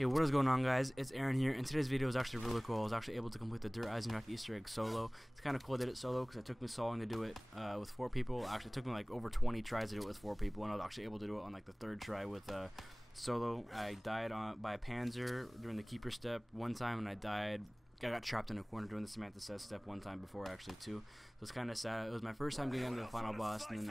Hey, what is going on guys? It's Aaron here, and today's video is actually really cool. I was actually able to complete the Der Eisendrache Easter egg solo. It's kind of cool I did it solo because it took me so long to do it uh, with four people. Actually, it took me like over 20 tries to do it with four people, and I was actually able to do it on like the third try with uh, solo. I died on by a Panzer during the Keeper step one time, and I died I got trapped in a corner doing the Samantha Says step one time before actually too. So it's kind of sad. It was my first time getting into the final boss, and then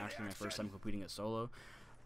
actually my first time completing it solo.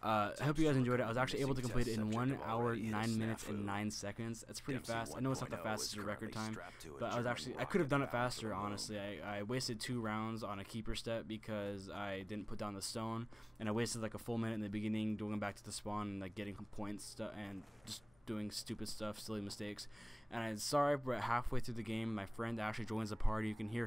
Uh, I hope you guys enjoyed it. I was actually able to complete it in 1 hour, 9 minutes, and 9 seconds. That's pretty fast. I know it's not the fastest record time, but I was actually, I could have done it faster, honestly. I, I wasted two rounds on a keeper step because I didn't put down the stone, and I wasted like a full minute in the beginning going back to the spawn and like getting points and just doing stupid stuff, silly mistakes. And I'm sorry, but halfway through the game, my friend actually joins the party. You can hear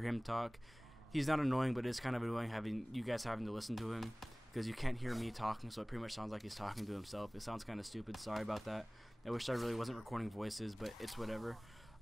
him talk. He's not annoying, but it's kind of annoying having you guys having to listen to him because you can't hear me talking, so it pretty much sounds like he's talking to himself. It sounds kind of stupid. Sorry about that. I wish I really wasn't recording voices, but it's whatever.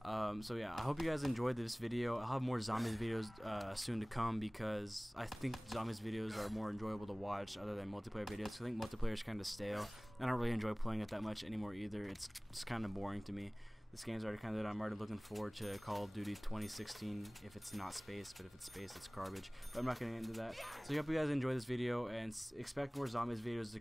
Um, so yeah, I hope you guys enjoyed this video. I'll have more zombies videos uh, soon to come because I think zombies videos are more enjoyable to watch other than multiplayer videos. I think multiplayer is kind of stale. I don't really enjoy playing it that much anymore either. It's, it's kind of boring to me this game's already kind of I'm already looking forward to Call of Duty 2016 if it's not space, but if it's space, it's garbage. But I'm not going to get into that. So I hope you guys enjoy this video and expect more zombies videos to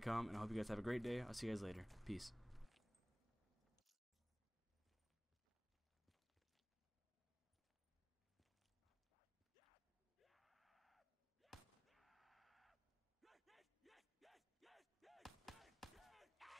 come. And I hope you guys have a great day. I'll see you guys later. Peace.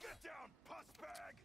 Get down, puss bag!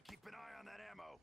Gotta keep an eye on that ammo.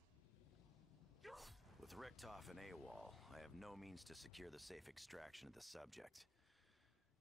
With Richtofen and AWOL, I have no means to secure the safe extraction of the subject.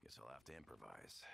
Guess I'll have to improvise.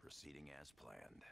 Proceeding as planned.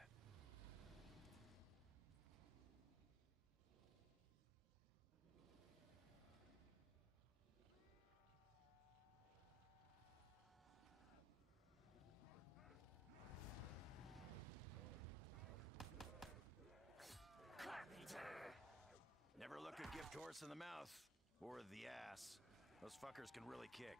Never look a gift horse in the mouth. Or the ass. Those fuckers can really kick.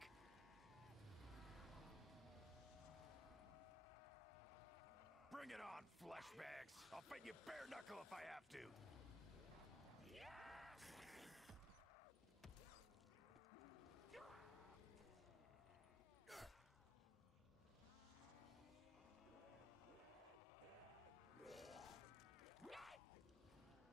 Bring it on, flesh bags. I'll fight you bare knuckle if I have to.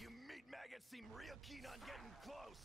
You meat maggots seem real keen on getting close.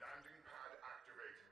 Landing pad activated.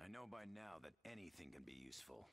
I know by now that anything can be useful.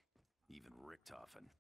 Even Richtofen.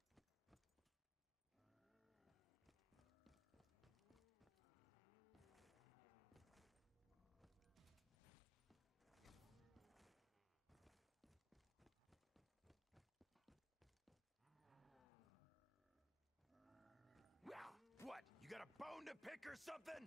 Well, what? You got a bone to pick or something?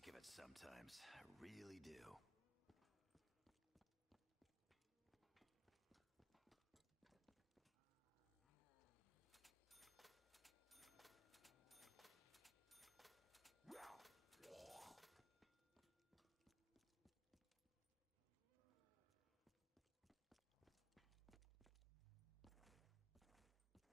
Sick of it sometimes. I really do.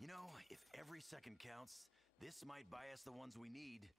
You know, if every second counts, this might buy us the ones we need.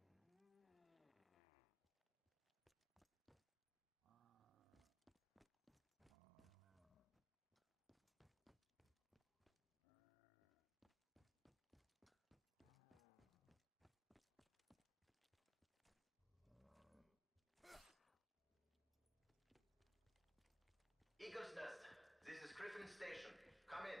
Eagle's Nest, this is Griffin Station. Come in.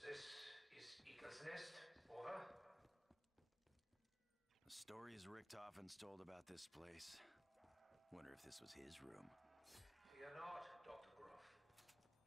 This is Eagle's Nest. Over. The stories Rick Richtofen told about this place. Wonder if this was his room. Fear not, Dr. Groph.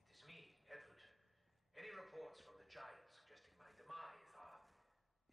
It is me, Edward. Any reports from the Giants suggesting my demise are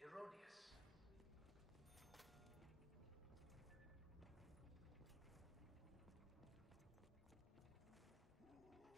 erroneous.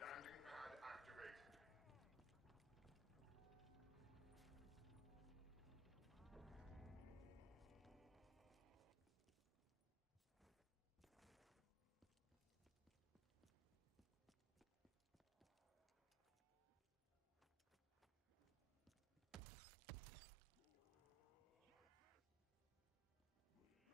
Landing pad activated.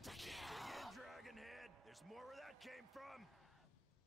Again, Dragonhead! There's more where that came from!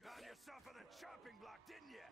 Got yourself on the chopping block, didn't you?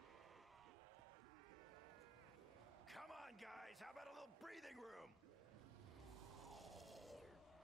Come on, guys! How about a little breathing room?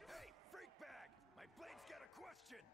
Hey, freak bag! My blade's got a question!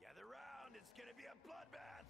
Gather round, it's gonna be a bloodbath!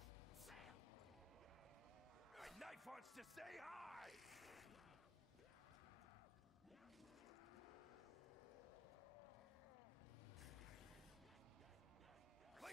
My knife wants to say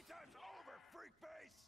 Playtime's over, freak face!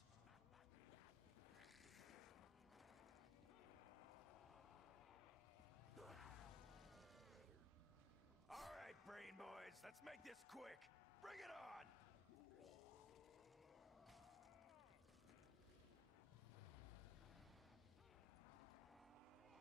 All right, brain boys, let's make this quick. Bring it on!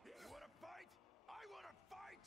You wanna fight? I wanna fight!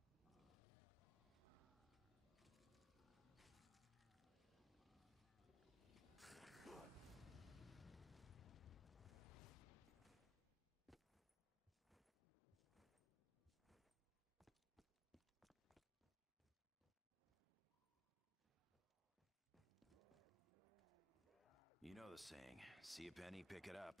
You know the saying see a penny, pick it up.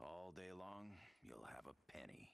All day long, you'll have a penny.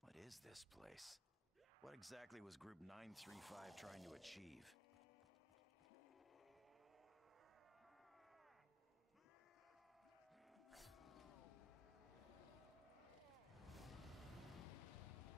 What is this place? What exactly was Group 935 trying to achieve?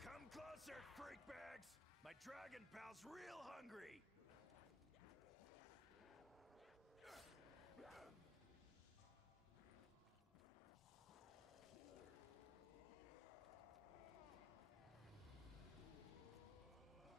Come closer, freak bags! My dragon pal's real hungry!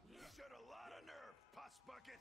You showed a lot of nerve, pus bucket!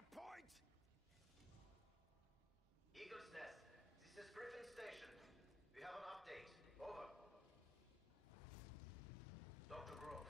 a point? Eagle's Nest, this is Griffin Station. We have an update. Over. Dr. Groph,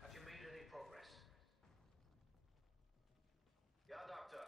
have you made any progress? Yeah, Doctor.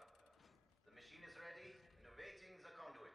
The machine is ready and awaiting the conduit.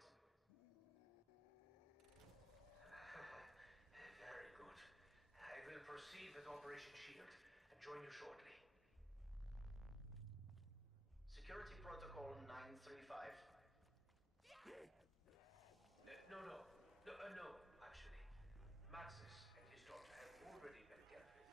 Very good. I will proceed with Operation Shield and join you shortly. Security Protocol 935. N- No, no. No, uh, no, actually. Maxis and his daughter have already been dealt with.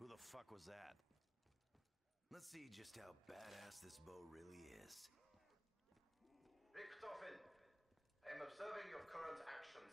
Who the fuck was that? Let's see just how badass this bow really is. Richtofen, I am observing your current actions.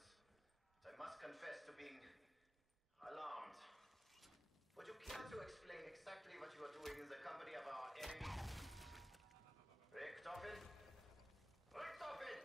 I must confess to being alarmed. Would you care to explain exactly what you are doing in the company of our enemy? Richtofen? Richtofen!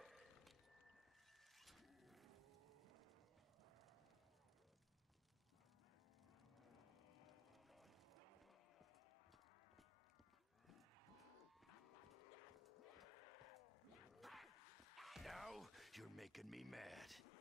Now you're making me mad.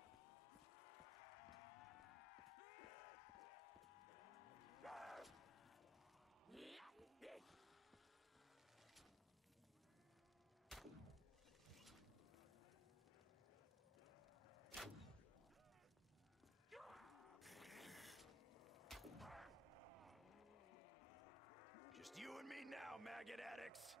Just you and me now, maggot addicts.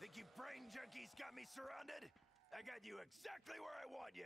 Think you brain junkies got me surrounded? I got you exactly where I want you.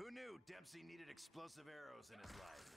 Who knew Dempsey needed explosive arrows in his life?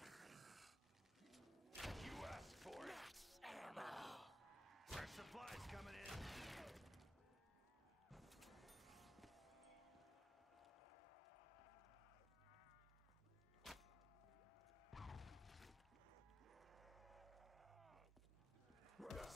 You asked for it. ammo. Fresh supplies coming in.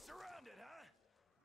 Surrounded, huh?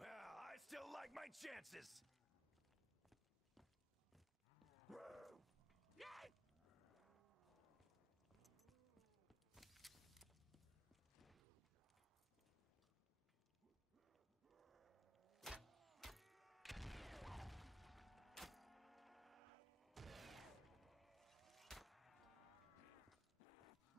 Well, I still like my chances.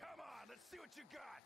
Come on, let's see what you got.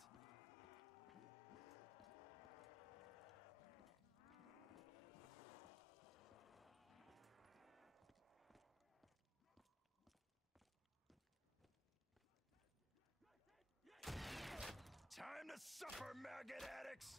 Time to suffer, maggot addicts!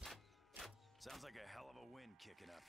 Sounds like a hell of a wind kicking up.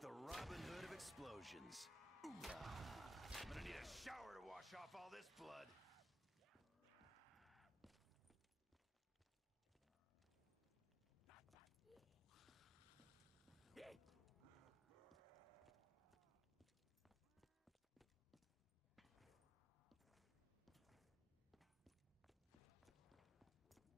The Robin Hood of explosions. I'm gonna need a shower to wash off all this blood.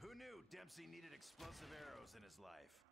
Who knew Dempsey needed explosive arrows in his life?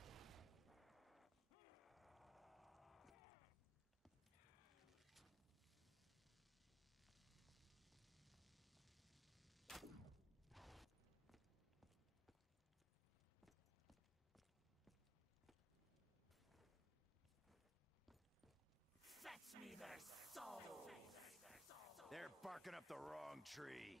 They're barking up the wrong tree.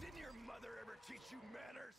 Didn't your mother ever teach you manners?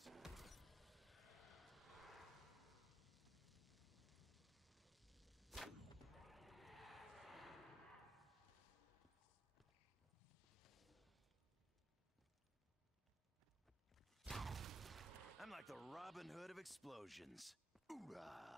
I'm like the Robin Hood of explosions. Ooh-ah.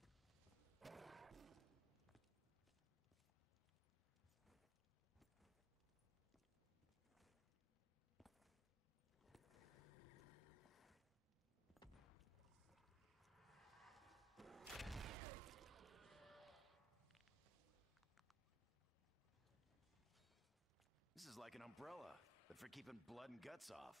Like an umbrella, but for keeping blood and guts off.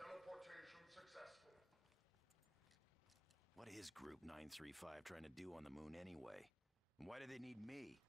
Teleportation successful. What is Group 935 trying to do on the moon anyway? And why do they need me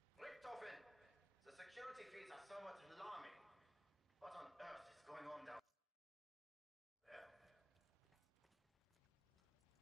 security feeds are somewhat alarming. What on earth is going on down there?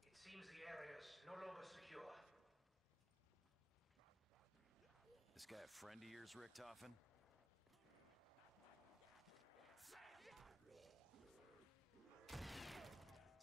It seems the area's no longer secure. This guy a friend of yours, Richtofen?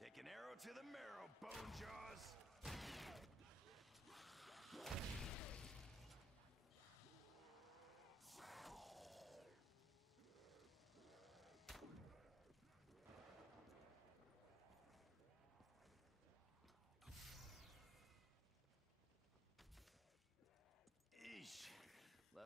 Take an arrow to the marrow, Bone Jaws!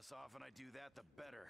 Less often I do that, the better.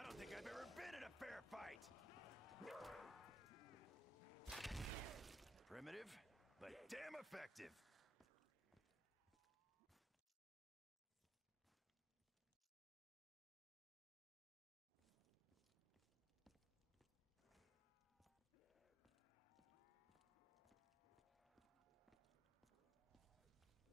I don't think I've ever been in a fair fight! Primitive, but damn effective!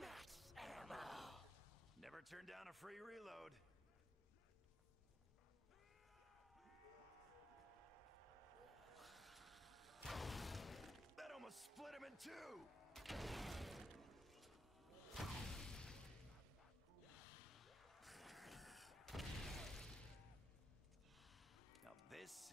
Max ammo! Never turn down a free reload.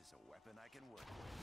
is a weapon I can work with.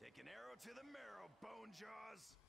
Take an arrow to the marrow, bone jaws!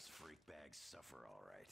Those freak bags suffer all right.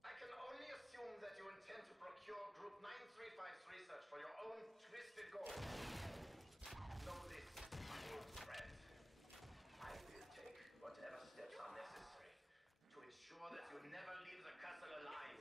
I can only assume that you intend to procure Group 935's research for your own twisted goals. Know this, my old friend. I will take whatever steps are necessary to ensure that you never leave the castle alive.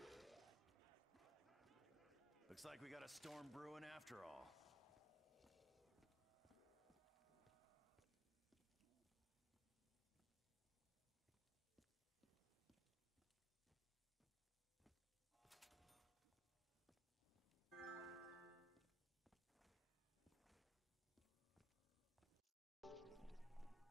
Looks like we got a storm brewing after all.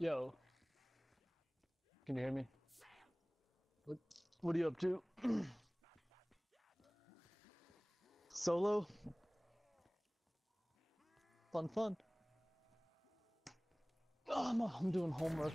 Yo. Can you hear me? What what are you up to? Solo? Fun fun. Oh, I'm, I'm doing homework.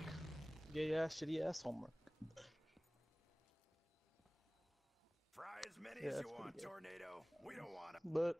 Yeah, ass, shitty ass homework. Fry as many Yeah, as you want. Tornado. We don't want 'em. But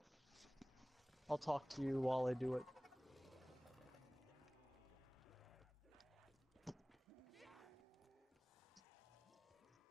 I'll talk to you while I do it.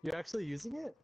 You're actually using it?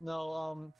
No, um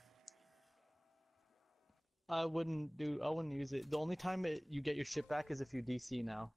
I wouldn't do I wouldn't use it. The only time it, you get your shit back is if you DC now.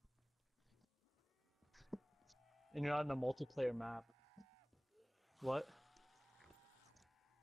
And you're not in a multiplayer map. What?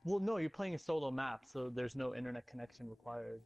Well, no, you're playing a solo map, so there's no internet connection required.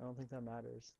I don't think that matters.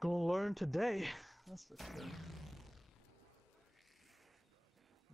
Gonna learn today. That's for sure.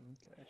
Okay.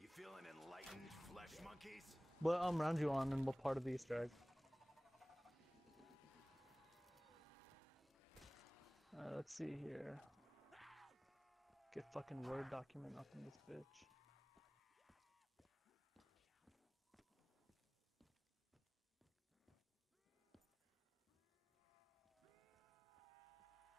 You feeling enlightened, flesh monkeys? What um round you on and what part of the Easter egg? Uh, let's see here. Get fucking Word document up in this bitch.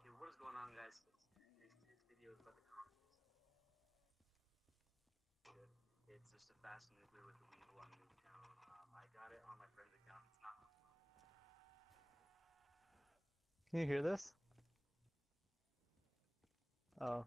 Dude, what is going on, guys? This, this video is about the consoles. Good. It's just a fast nuclear with the Weevil on Nuketown. Um, I got it on my friend's account. It's not. Can you hear this? Oh.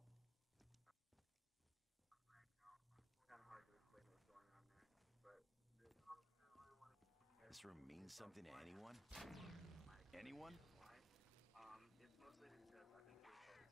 Kind of hard to explain what's going on there, but the This room means something to anyone? Anyone? why? Um, it's mostly because I've been through college.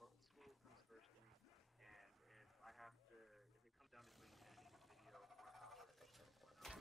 Well, school comes first for me, and if I have to, if it comes down to doing editing a video for an hour, it's just one hour.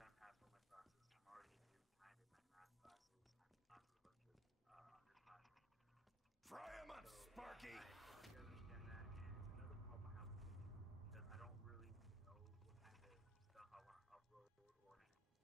I'm past all my classes. I'm already due behind in my math classes. I'm not a bunch of uh, underclassmen. Fry 'em up, Sparky! I do understand that, and another problem I have is that I don't really know what kind of stuff I want to upload or anything.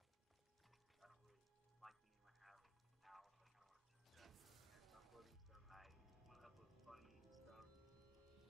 I don't really like the name I have now, so I kind of want to change that. And uploading stuff, I want to upload funny stuff,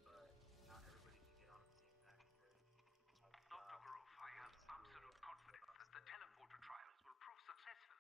but not everybody can get on at the same time because. of, Dr. uh, Groph, I have absolute confidence that the teleporter trials will prove successful.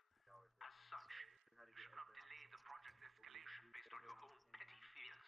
As such, you how to should get not everybody- delay the project's escalation based on your own petty fears.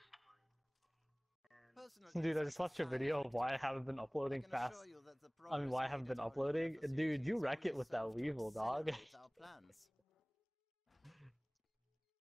Dude, I just watched a video of why I haven't been uploading fast. I mean, why I haven't been uploading. Dude, you wreck it with that Weevil, dog.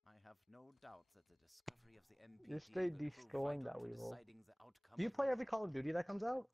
I have no doubt that the discovery of the NPD You're straight destroying that to Weevil. deciding the outcome Do you play every Call of Duty that comes out?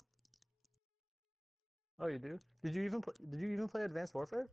Oh, you do? Did you even play, did you even play Advanced Warfare?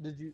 Did you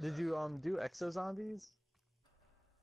did you um do exo zombies?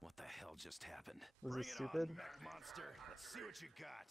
What the hell just happened? Was Bring it it stupid? on, mech monster. Let's see what you got.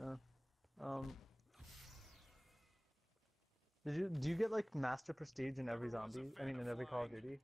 Uh, um. Did you do you get like master prestige in every Never was a zombie? I mean, in every Call of. Duty.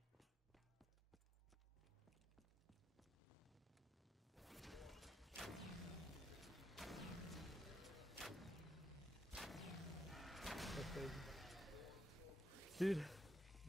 Dude,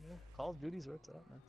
yeah, Call of Duty's where it's at, man.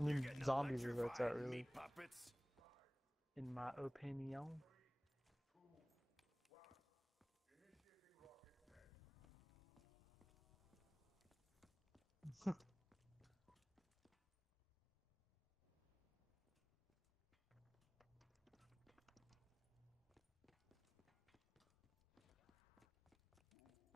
I mean, zombies is where it's at, really. Puppets. In my opinion.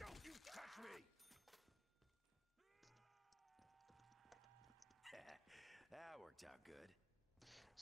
Don't you touch me! that worked out good.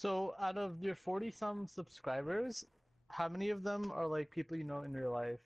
So, out of your 40 some subscribers, how many of them are like people you know in real life?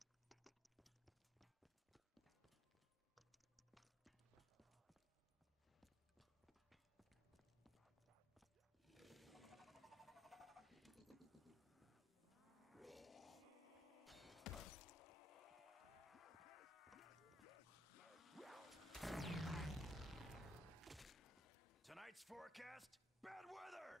Tonight's forecast, bad weather!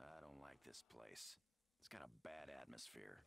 I don't like this place. It's got a bad atmosphere.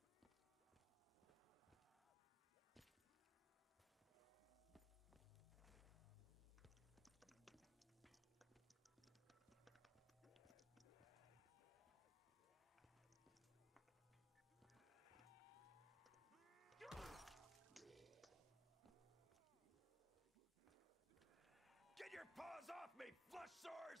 Get your paws off me, flush sores!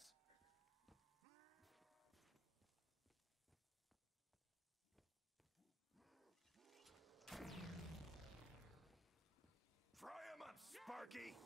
Fry 'em up, Sparky!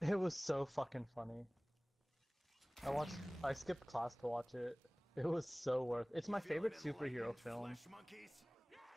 It was so fucking funny. I watched. I skipped class to watch it. It was so worth. It's my favorite superhero film.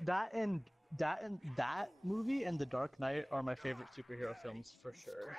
That and that and that movie and The Dark Knight are my favorite superhero films for sure.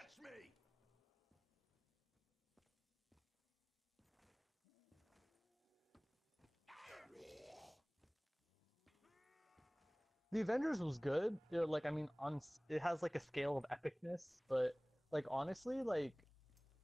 The Avengers was good. Like, I mean, on it has like a scale of epicness, but like honestly, like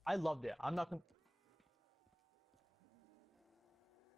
I loved it. I'm not gonna.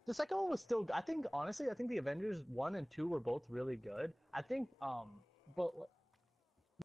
The second one was still. I think honestly, I think the Avengers one and two were both really good. I think, um, but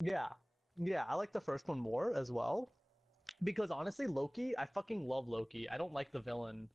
yeah, yeah, I like the first one more as well, because honestly, Loki, I fucking love Loki. I don't like the villain,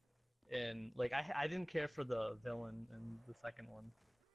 in like I I didn't care for the villain in the second one.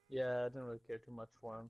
Yeah, I didn't really care too much for him.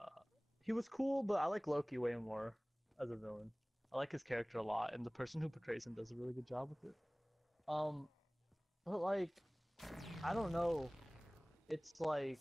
Uh, he was cool, but I like Loki way more as a villain. I like his character a lot, and the person who portrays him does a really good job with it. Um, but like, I don't know. It's like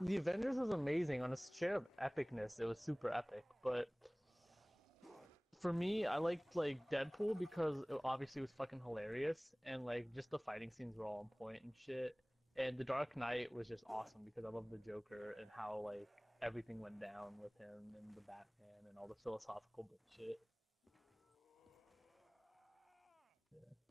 the Avengers was amazing on a share of epicness. It was super epic, but for me, I liked like Deadpool because it obviously was fucking hilarious, and like just the fighting scenes were all on point and shit. And The Dark Knight was just awesome because I love the Joker and how like everything went down with him and the Batman and all the philosophical bullshit.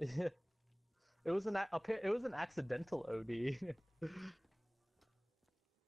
Yeah. it was an appa- it was an accidental OD.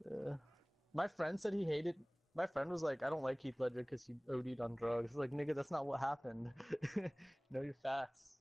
Uh, my friend said he hated. My friend was like, I don't like Heath Ledger because he OD'd on drugs. Like, nigga, that's not what happened. know your facts.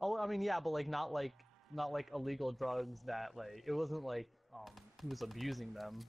Oh, I mean, yeah, but like not like not like illegal drugs that like it wasn't like um he was abusing them.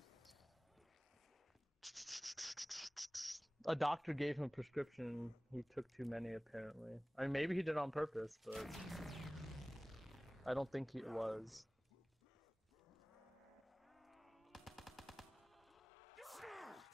A doctor gave him a prescription. He took too many, apparently. I mean, maybe he did on purpose, but I don't think he was.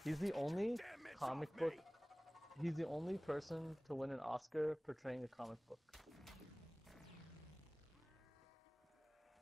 He's the only comic book. He's the only person to win an Oscar portraying a comic book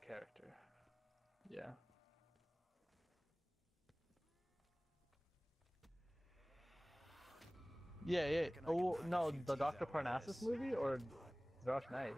character. Yeah. Yeah, yeah. Reckon I can Oh no, the Doctor Parnassus movie or Dark Knight?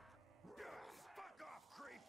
Fuck off, creep!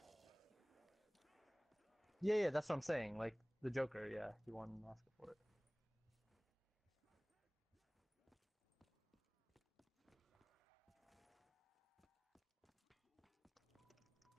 Yeah, yeah, that's what I'm saying. Like the Joker, yeah, he won an Oscar for it.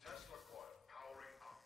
Tesla coil powering up.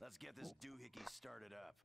Let's get this doohickey started up.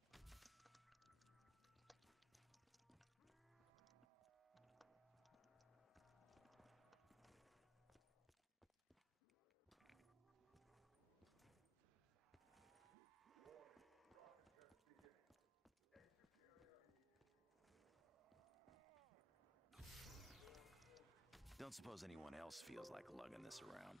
Don't suppose anyone else feels like lugging this around.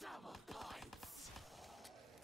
Double points!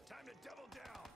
Time to double down!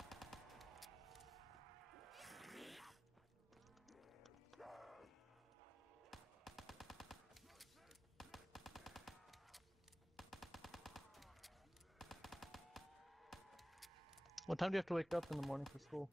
What time do you have to wake up in the morning for school?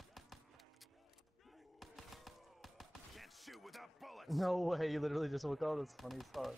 No way, you literally just woke up. That's funny as fuck.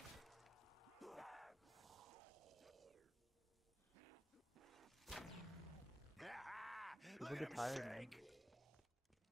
Look People get tired, man.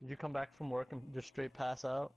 Did you come back from work and just straight pass out?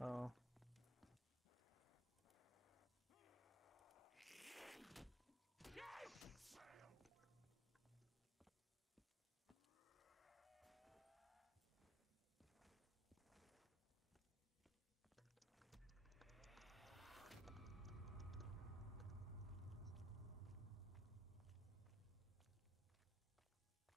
Oh.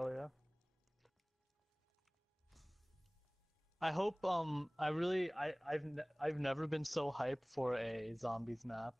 Hell yeah. I hope um I really I I've ne I've never been so hyped for a zombies map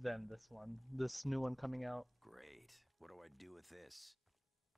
than this one. This new one coming out. Great. What do I do with this?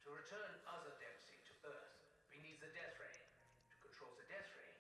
To return Other Dempsey to Earth, we need the Death Ray. To control the Death Ray,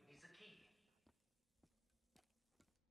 we need the key.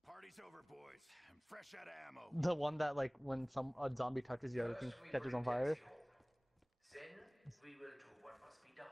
Party's over, boys. I'm fresh out of ammo. The one that like when some a zombie touches you everything First, catches on fire. Dempsey home. Then we will do what must be done.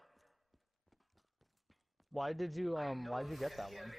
Why did you um why did you get that one?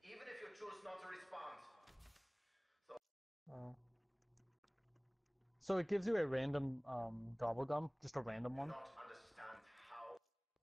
Even if you choose not to respond. Oh. So it gives you a random um gobble gum, just a random one. not understand how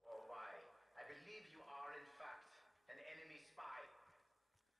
or why. I believe you are, in fact, an enemy spy.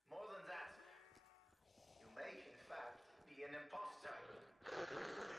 More than that, you may, in fact, be an imposter.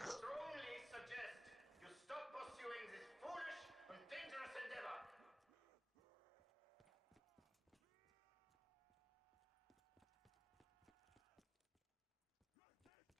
Strongly suggest you stop pursuing this foolish and dangerous endeavor.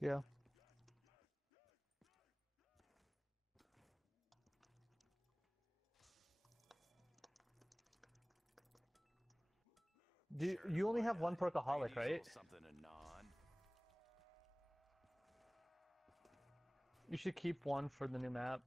Yeah. Do you, you only have one perkaholic, right? Something to gnaw on. You should keep one for the new map.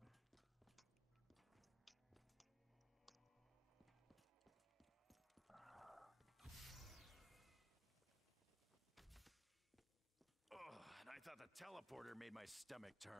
I thought the teleporter made my stomach turn.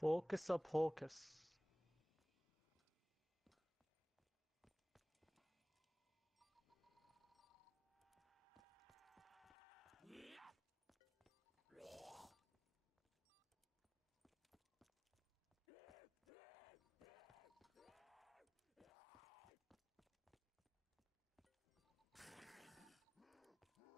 Focus up, hocus.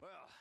Well,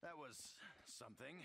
that was something.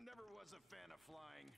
Never was a fan of flying.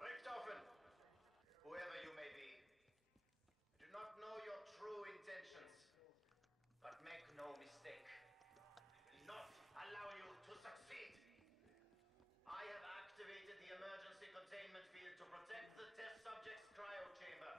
Richtofen, whoever you may be, I do not know your true intentions, but make no mistake. I will not allow you to succeed. I have activated the emergency containment field to protect the test subject's cryo chamber.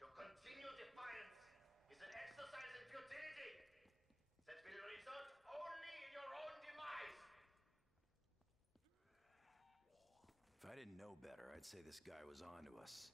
Your continued defiance is an exercise in futility that will result only in your own demise. If I didn't know better, I'd say this guy was on to us.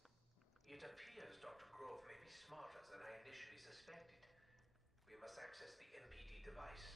It appears Dr. Groph may be smarter than I initially suspected. We must access the MPD device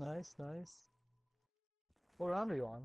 Nice, nice. What round are you on?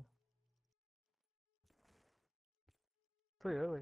Pretty early,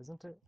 isn't it?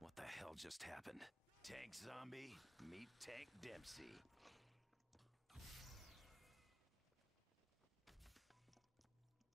What the hell just happened? Tank Zombie, meet Tank Dempsey.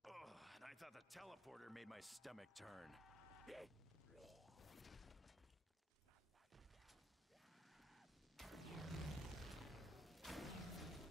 Ugh, and I thought the teleporter made my stomach turn.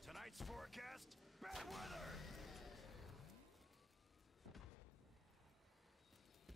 Tonight's forecast, bad weather!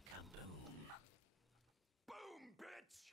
Kaboom. Boom, bitch!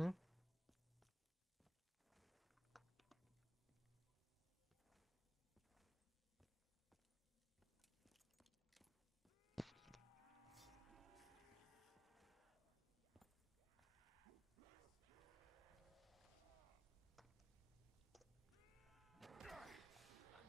Hmm?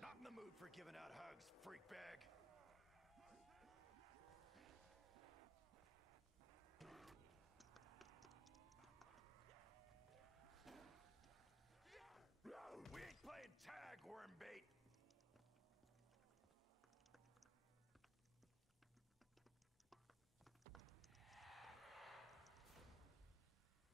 Not in the mood for giving out hugs, freak bag. We ain't playing tag, worm bait.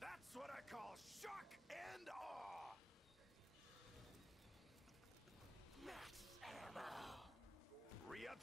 That's what I call shock and awe. Max ammo.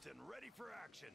And ready for action.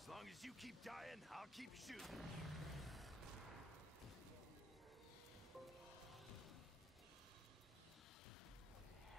As long as you keep dying, I'll keep shooting.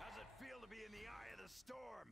How's it feel to be in the eye of the storm?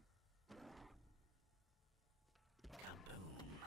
Kaboom.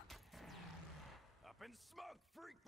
Up in smoke, freak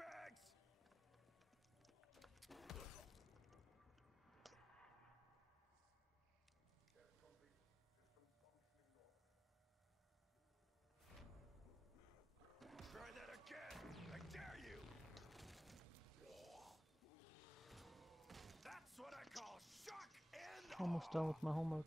Almost done with my homework.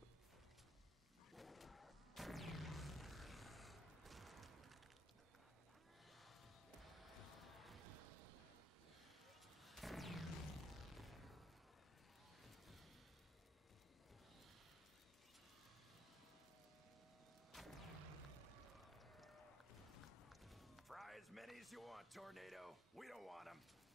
Fry as many as you want, Tornado. We don't want them.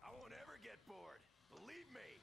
I won't ever get bored. Believe me.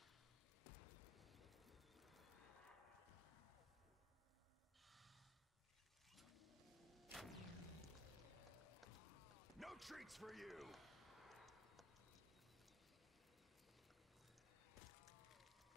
No treats for you.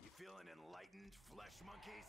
You feeling enlightened, flesh monkeys?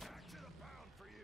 Back to the pound for you.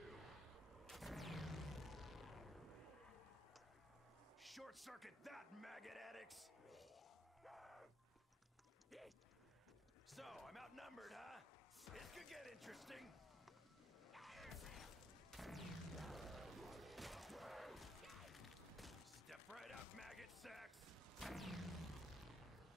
Short circuit that, maggot addicts. So, I'm outnumbered, huh? This could get interesting. Step right up, maggot sacks.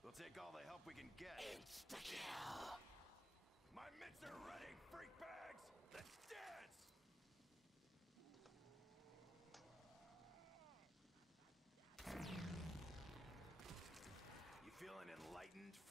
We'll take all the help we can get. Insta-kill.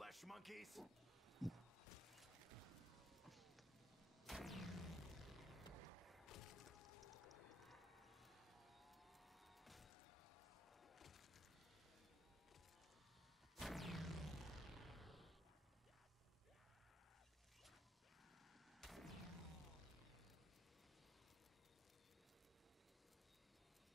flesh monkeys?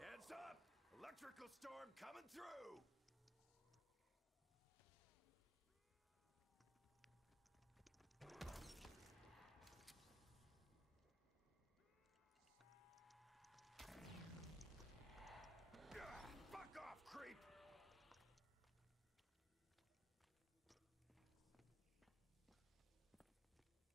Heads up! Electrical storm coming through!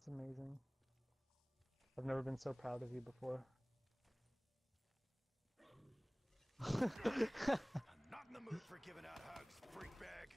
It's amazing. I've never been so proud of you before. I'm not in the mood for giving out hugs, freak bag.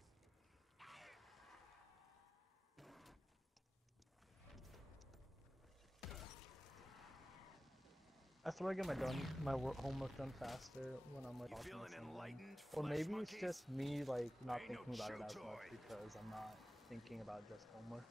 I swear I get my done my wor- homework done faster when I'm like You feeling this enlightened, Or maybe monkeys? it's just me like not Ain't no thinking about it as much toy. because I'm not thinking about just homework.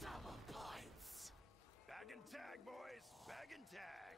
Double points. Bag and tag, boys! Bag and tag!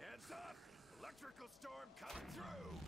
Heads up! Electrical storm coming through!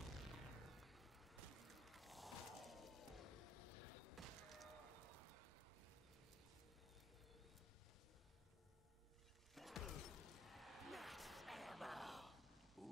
Ooh,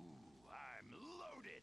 I'm loaded!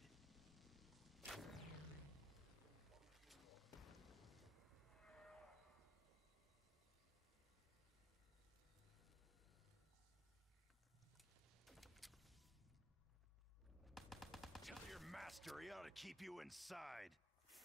Tell your master he ought to keep you inside.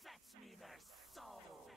Fetch me their souls.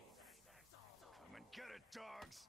Come and get it, dogs!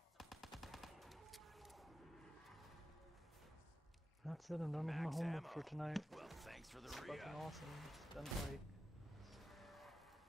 That's it, I'm done with my homework ammo. for tonight. Well, thanks for the It's fucking awesome. Spent like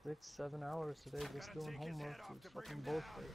six, seven hours today just doing homework. head off It's to bring fucking him down. bullshit.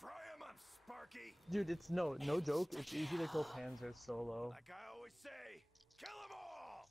Fry him up, Sparky! Dude, it's no, no joke. It's easy to kill Panzer solo. Like I always say, kill them all!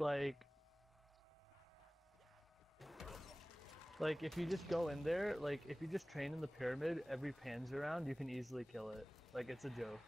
Like, like if you just go in there, like if you just train in the pyramid every Panzer round, you can easily kill it. Like it's a joke.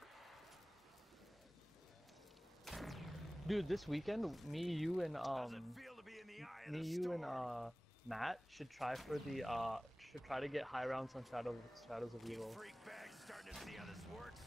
Dude, this weekend, me, you, and um, it feel to be in the eye of me, you, storm? and uh, Matt should try for the uh, should try to get high rounds on Shadows Shadows of Evil. freak bag starting to see how this works?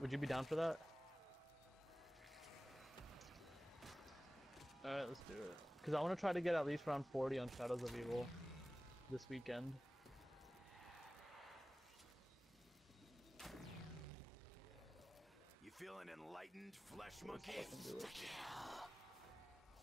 Would you be down for that? Alright, let's do it. Because I want to try to get at least round 40 on Shadows of Evil this weekend. You feeling enlightened, flesh Let's monkeys? do it.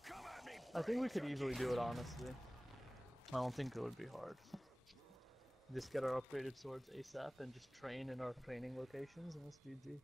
Come at me, I think we could easily do it, honestly. I don't think it would be hard. Just get our upgraded swords ASAP and just train in our training locations and it's GG.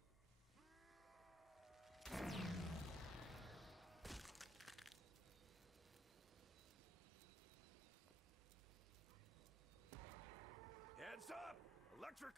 Heads up!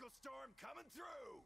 Electrical storm coming through!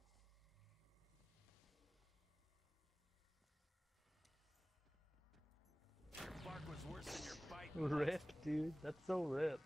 Bark was worse than your bite. Rip, dude. That's so rip.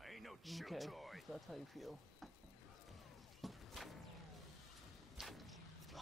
I ain't no chew Okay, toy. if that's how you feel.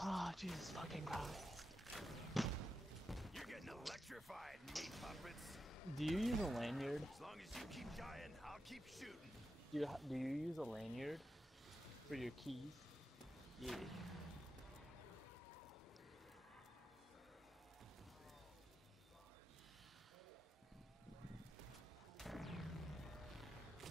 Ah, Jesus fucking Christ. You're getting electrified, meat puppets. Do you use a lanyard? As long as you keep dying, I'll keep shooting. Do you, do you use a lanyard for your keys? Yeah.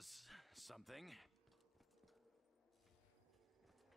was something.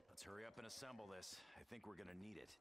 Let's hurry up and assemble this. I think we're gonna need it.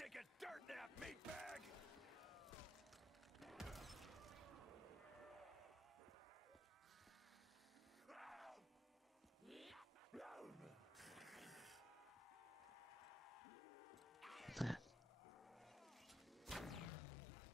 Take a dirt nap, meatbag?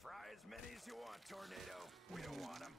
Fry as many as you want, Tornado. We don't want them.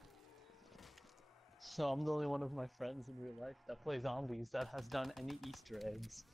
So I'm the only one of my friends in real life that plays zombies that has done any Easter eggs.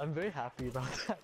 I'm very happy about that.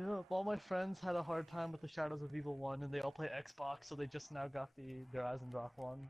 Yeah, all my friends had a hard time with the Shadows of Evil 1 and they all play Xbox, so they just now got the Der Eisendrache one.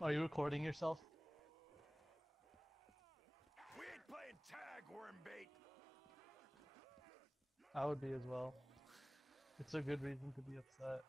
Are you recording yourself? I would be as well. It's a good reason to be upset.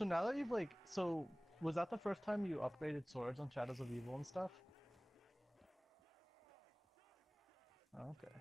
So now that you've like, so was that the first time you upgraded swords on Shadows of Evil and stuff? Okay.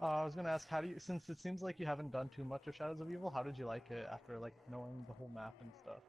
Uh, I was gonna ask, how do you, since it seems like you haven't done too much of Shadows of Evil, how did you like it after like knowing the whole map and stuff?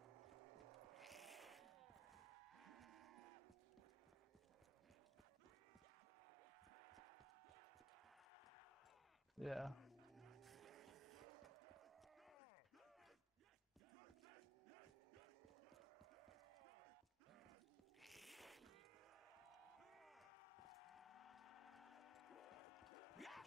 Yeah.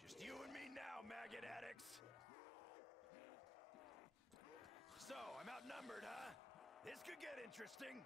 Just you and me now, maggot addicts. So, I'm outnumbered, huh? This could get interesting.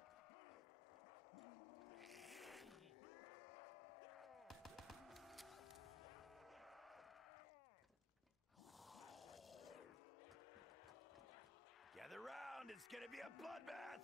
Gather round, it's gonna be a bloodbath!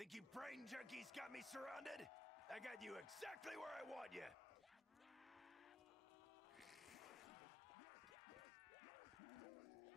Think you brain junkies got me surrounded? I got you exactly where I want you!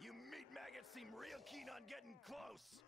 You meat maggots seem real keen on getting close!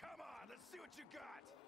Come on, let's see what you got!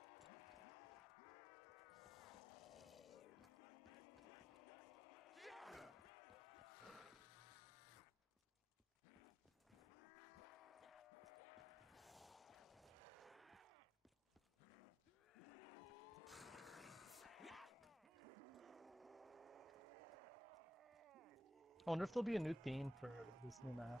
I wonder if there'll be a new theme for this new map.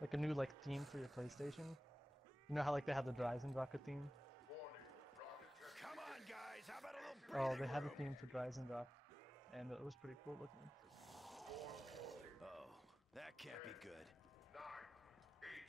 Like a new like theme for your PlayStation. You know how like they have the Der Eisendrache theme? Come on, oh, guys, how about a little Oh, they have a theme for Der Eisendrache. and it was pretty cool looking. Oh, that can't be good. Nine, eight,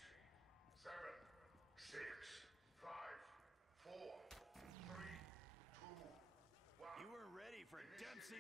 seven, six, five, four, three, two, one. You weren't ready for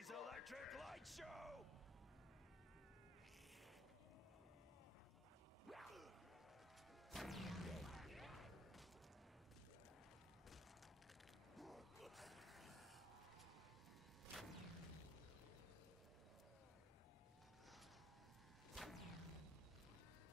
Electric light show!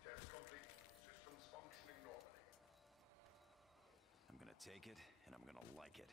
Test complete. Systems functioning normally. I'm gonna take it, and I'm gonna like it.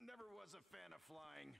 Never was a fan of flying.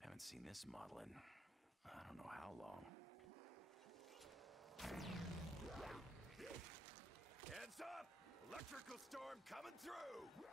Haven't seen this model in I don't know how long. Heads up! Electrical storm coming through!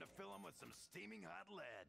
To fill him with some steaming hot lead.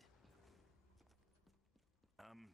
Um,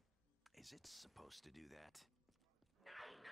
is it supposed to do that? Nine.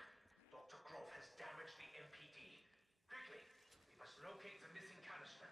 Dr. Groph has damaged the MPD. Quickly, we must locate the missing canister.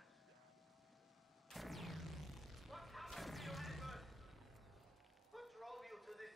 What happened to you, Edward? What drove you to this...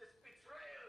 this betrayal?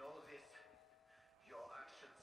Know this. Your actions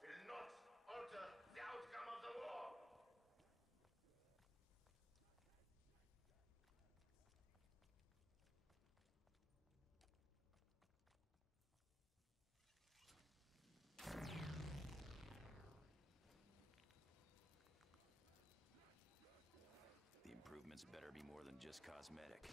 will not alter the outcome of the war. The improvements better be more than just cosmetic.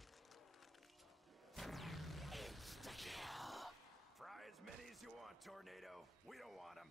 Insta-kill. Fry as many as you want, Tornado. We don't want them.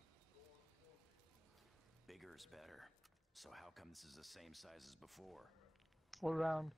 Bigger is better. So how come this is the same size as before? What round?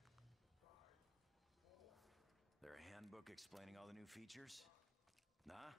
There a handbook explaining all the new features? Nah?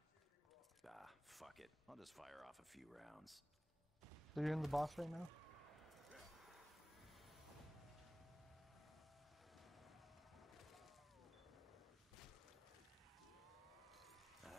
Ah, fuck it. I'll just fire off a few rounds. So you're in the boss right now?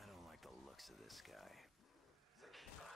I don't like the looks of this guy. The Keeper.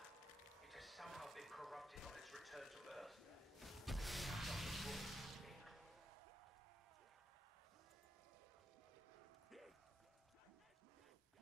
It has somehow been corrupted on its return to Earth.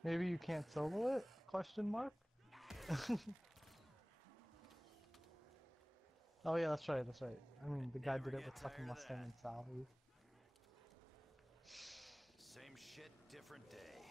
Maybe you can't solo it? Question mark? oh yeah, that's right, that's right. I mean, the guy did it with fucking Mustang and Sally. Same shit, different day.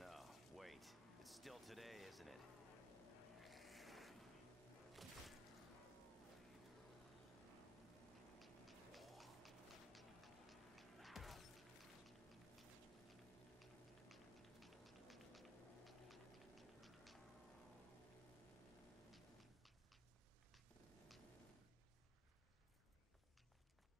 No, wait. It's still today, isn't it?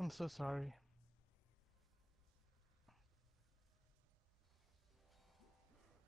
I'm so sorry.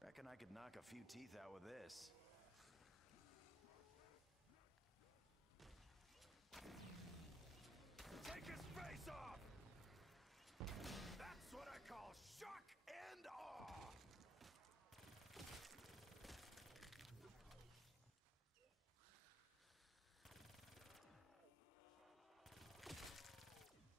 Reckon I could knock a few teeth out with this.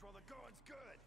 While the going's good.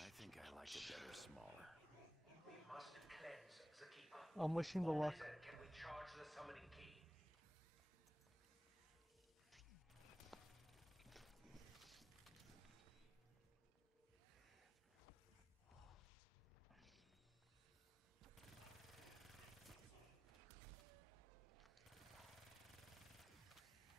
I think I like it better smaller. We must cleanse the keeper. I'm wishing the luck.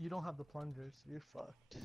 You, don't have the plungers. You're fucked.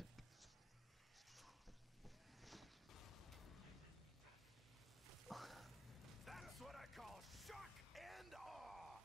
That's what I call shock and awe.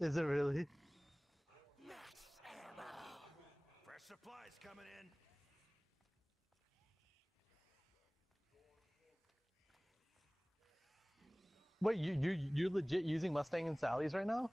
Is it really? Fresh supplies coming in. Wait, you you you legit using Mustang and Sally's right now?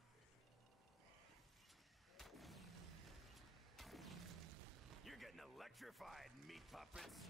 You're getting electrified, meat puppets.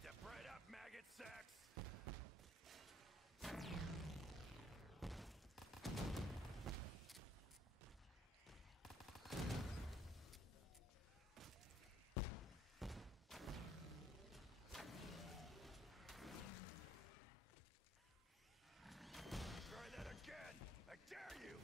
Step right up, maggot sacks. Try that again. I dare you.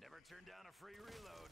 Never turn down a free reload.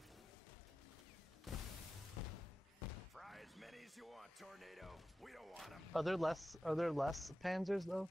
Fry as many as you want, Tornado. We don't want them. Are there less are there less Panzers though?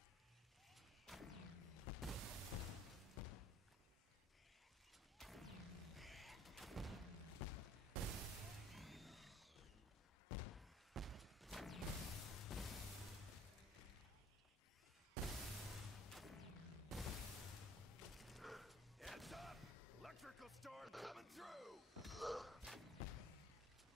Heads up! Electrical storm coming through!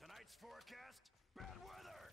Tonight's forecast, bad weather!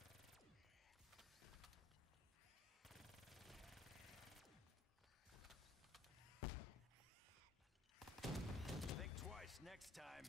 Think twice next time.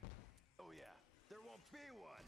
Oh yeah, there won't be one.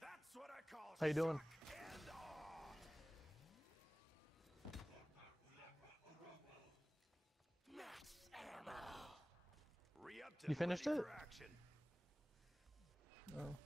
That's what I call How you doing? shock and awe. Re-up to You finished it? Oh.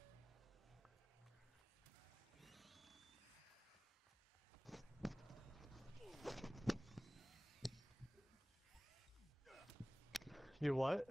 You what?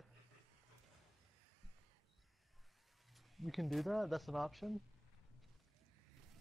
You can do that? That's an option?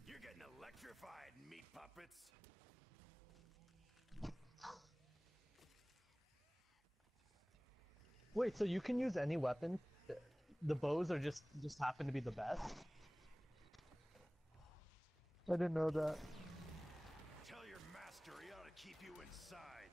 You're getting electrified, meat puppets. Wait, so you can use any weapon? The bows are just just happen to be the best? I didn't know that. Tell your master he ought to keep you inside.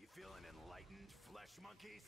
You feeling enlightened, flesh monkeys?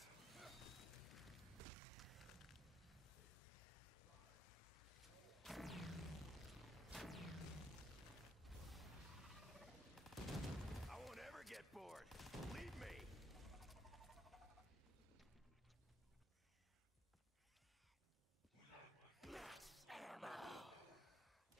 I won't ever get bored. Believe me.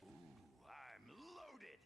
Ooh, I'm loaded.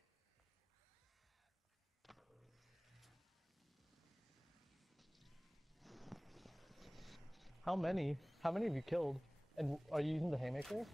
How many? How many have you killed? And are you using the haymaker?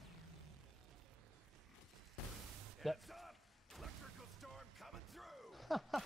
Yep. Heads up! Electrical storm coming through!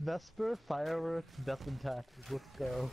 Vesper, fireworks, death and taxes. Let's go.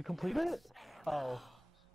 You completed it? Oh,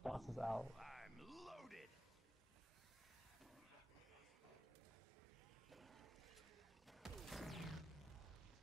boss is out. I'm loaded.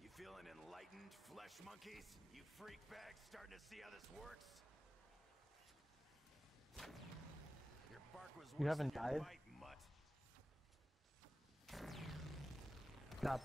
You feeling enlightened, flesh monkeys? You freak bags starting to see how this works? Your bark was You haven't died? bite, mutt. Not.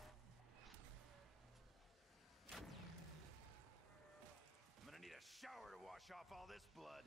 I'm gonna need a shower to wash off all this blood.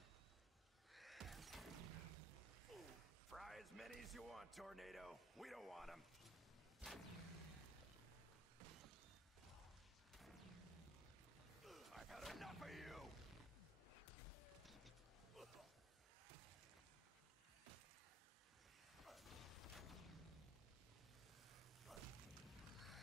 Fry as many as you want, Tornado. We don't want them. I've had enough of you!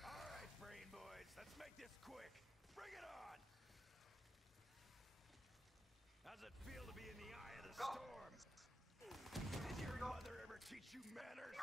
Alright, brain boys, let's make this quick. Bring it on! How's it feel to be in the eye of the storm? Did your mother ever teach you manners?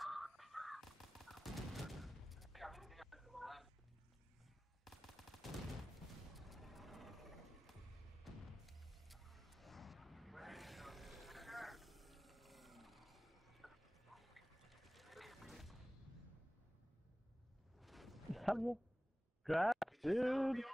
Dude. Group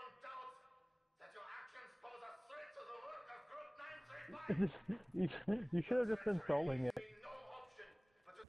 935. you, you should have just been trolling it. no option but to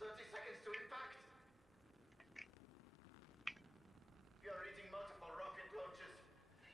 30 seconds to impact. You're reading multiple rocket launches.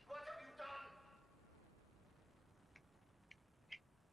What have you done?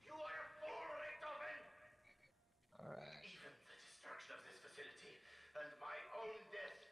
You are a fool, Richtofen! Alright. Even the destruction of this facility and my own death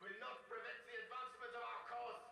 will not prevent the advancement of our cause.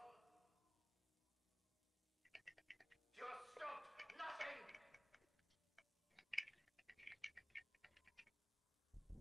You have stopped nothing!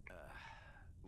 Uh,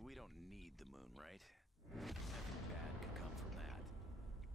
we don't need the moon, right? Nothing bad could come from that.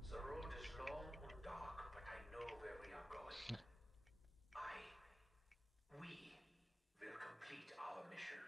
The road is long and dark, but I know where we are going. Hmm. I, we, will complete our mission.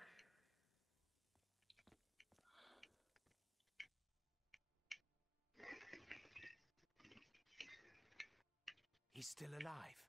He's still alive.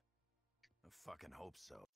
I fucking hope so.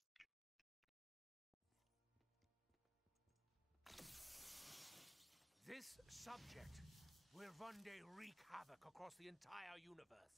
This subject will one day wreak havoc across the entire universe.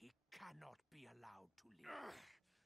He cannot be allowed to live.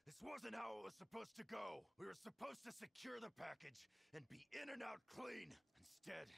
This wasn't how it was supposed to go. We were supposed to secure the package and be in and out clean. Instead,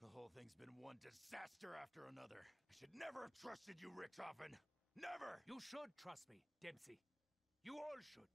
the whole thing's been one disaster after another. I should never have trusted you, Richtofen. Never! You should trust me, Dempsey. You all should.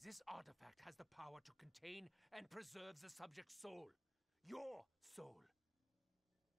This artifact has the power to contain and preserve the subject's soul. Your soul.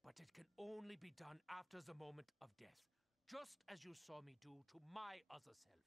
But it can only be done after the moment of death, just as you saw me do to my other self.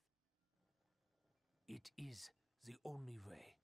It is the only way.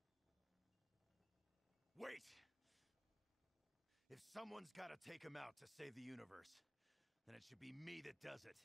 Wait! If someone's gotta take him out to save the universe, then it should be me that does it.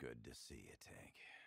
Good to see you, Tank.